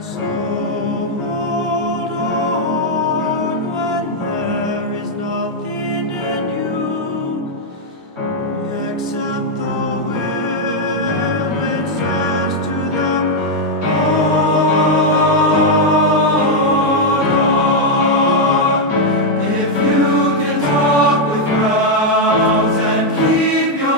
so